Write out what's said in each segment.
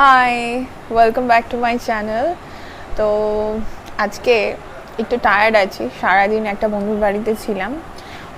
Hi welcome back to my channel তো আজকে একটু টায়ার্ড আছি। সারাদিন একটা বন্ধুর বাড়িতে ছিলাম।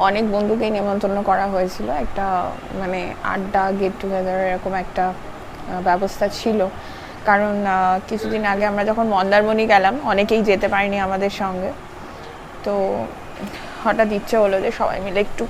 অনেক বন্ধুকে নিমন্ত্রণ করা হয়েছিল। একটা মানে আড্ডা গেট টুগেদার এরকম একটা ব্যবস্থা ছিল। কারণ কিছুদিন আগে আমরা যখন মন্দারমণি গেলাম, অনেকেই যেতে পারিনি আমাদের সঙ্গে। তো হঠাৎ ইচ্ছে হলো যে সবাই মিলে একটু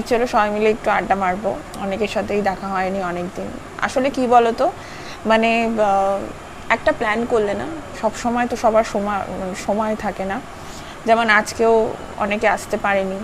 ইচ্ছে হলো, সবাই মিলে একটু আড্ডা মারবো। অনেকের সাথেই দেখা হয়নি অনেক দিন আসলে কি বলো তো মানে একটা প্ল্যান করলে না সব সময় তো সবার সময় সময় থাকে না। যেমন আজকেও অনেকে আসতে পারেনি,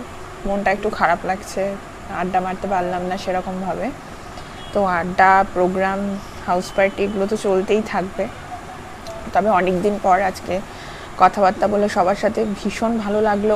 মনটা একটু খারাপ লাগছে, আড্ডা মারতে পারলাম না সেরকমভাবে তো আড্ডা প্রোগ্রাম হাউস পার্টি এগুলো তো চলতেই থাকবে। তবে অনেক দিন পর আজকে কথাবার্তা বলে সবার সাথে ভীষণ ভালো লাগল।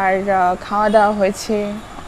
আর খাওয়া দাওয়া হয়েছে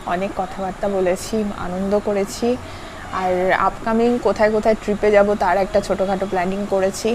অনেক কথাবার্তা বলেছি, আনন্দ করেছি। আর আপকামিং কোথায় কোথায় ট্রিপে যাব তার একটা ছোটোখাটো প্ল্যানিং করেছি।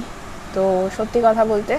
তো সত্যি কথা বলতে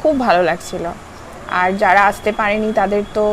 খুব ভালো লাগছিল। আর যারা আসতে পারেনি তাদের তো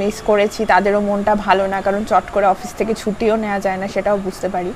মিস করেছি, তাদেরও মনটা ভালো না, কারণ চট করে অফিস থেকে ছুটিও নেওয়া যায় না, সেটাও বুঝতে পারি।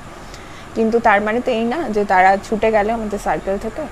কিন্তু তার মানে তো এই না যে তারা ছুটে গেলে আমাদের সার্কেল থেকে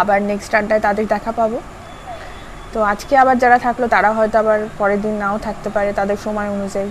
আবার নেক্সট আড্ডায় তাদের দেখা পাবো। তো আজকে আবার যারা থাকল তারা হয়তো আবার পরের দিন নাও থাকতে পারে তাদের সময় অনুযায়ী।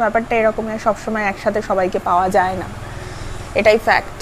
ব্যাপারটা এরকম সব সময় একসাথে সবাইকে পাওয়া যায় না। এটাই ফ্যাক্ট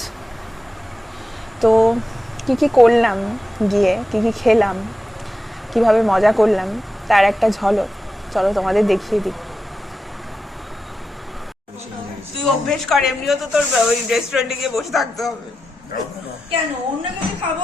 তো কি কি করলাম গিয়ে কি কি খেলাম কীভাবে মজা করলাম তার একটা ঝলক। চলো তোমাদের দেখিয়ে দিই। তুই অভ্যেস কর এমনিও তো তোর ওই রেস্টুরেন্টে গিয়ে বসে থাকতে হবে। কেন? অন্য কিছু খাব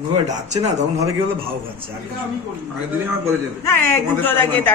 ওভাবে ডাকছে না তখন ভাবে কি বলে ভাও খাচ্ছে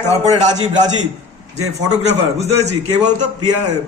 তারপরে রাজীব রাজীব যে ফটোগ্রাফার বুঝতে পেরেছি? কে বলতো?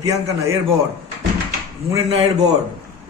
প্রিয়াঙ্কা না এর বর মুনের না এর বর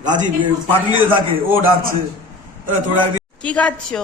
রাজীব পাটলিতে থাকে ও ডাকছে। তোরা একদিন কি খাচ্ছো?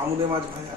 আমুদে মাছ ভাজা।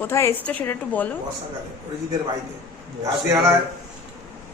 কোথায় এসছো সেটা একটু বলো। বর্ষাকালে অরিজিতের বাড়িতে।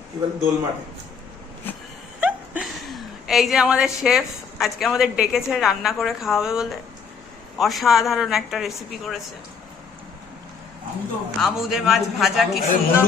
কি বলে দোল মাঠে। এই যে আমাদের শেফ আজকে আমাদের ডেকেছে রান্না করে খাওয়াবে বলে। অসাধারণ একটা রেসিপি করেছে। আমুদে মাছ ভাজা কি সুন্দর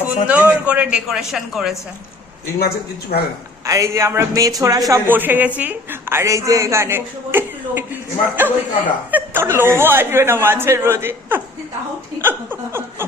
সুন্দর করে ডেকোরেশন করেছে। এই মাছের কিচ্ছু ভালো না। আর এই যে আমরা মেয়ে ছোড়া সব বসে গেছি আর এই যে এখানে পুরোই কাঁটা। তোর লোভও আসবে না মাছের রোদে তাও ঠিক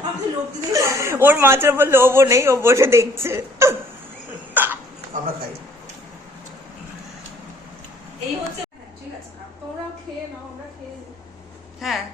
আমি তো লোক দিতেই পারব না। ওর মাছের উপর লোভও নেই ও বসে দেখছে। আমরা খাই। এই হচ্ছে ঠিক আছে তোমরাও খেয়ে নাও আমরা খেয়ে হ্যাঁ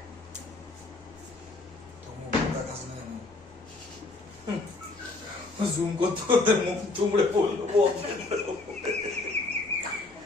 জুম করতে করতে মুখ তুমড়ে পড়ল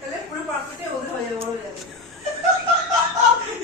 তাহলে পুরো ওদের হয়ে যাবে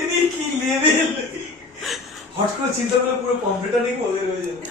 হয়ে কি লেভেল হট করে চিন্তা করলে পুরো কম্পিউটার নিয়ে ওদের হয়ে যাবে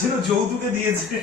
যেন যৌতুকে দিয়েছে।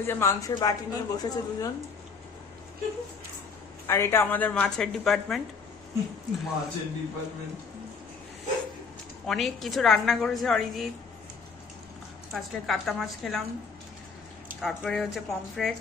ওই যে মাংসের বাটি নিয়ে বসেছে দুজন। আর এটা আমাদের মাছের ডিপার্টমেন্ট। মাছের ডিপার্টমেন্ট। অনেক কিছু রান্না করেছে অরিজিৎ। ফার্স্টে কাটা মাছ খেলাম তারপরে হচ্ছে পমফ্রেট।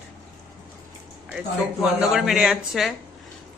আর চোখ বন্ধ করে মেরে যাচ্ছে।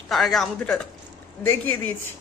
তার আগে আমুদিটা দেখিয়ে দিয়েছি।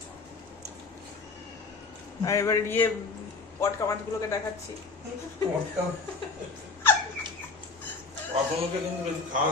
আর এবার ইয়ে পটকা মাছগুলোকে দেখাচ্ছি। অতনুকে কিন্তু বেশি খাওয়া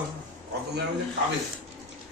অতনু আমি যে খাবে।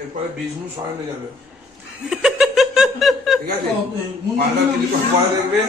এরপরে বিষ্ণু স্বয়নে যাবে। ঠিক আছে? কিছুক্ষণ পরে দেখবে।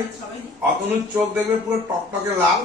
অতনুর চোখ দেখবে পুরো টকটকে লাল।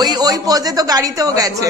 ওই ওই পোজে তো গাড়িতেও গেছে।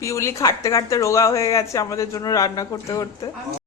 পিউলি খাটতে খাটতে রোগা হয়ে গেছে আমাদের জন্য রান্না করতে করতে।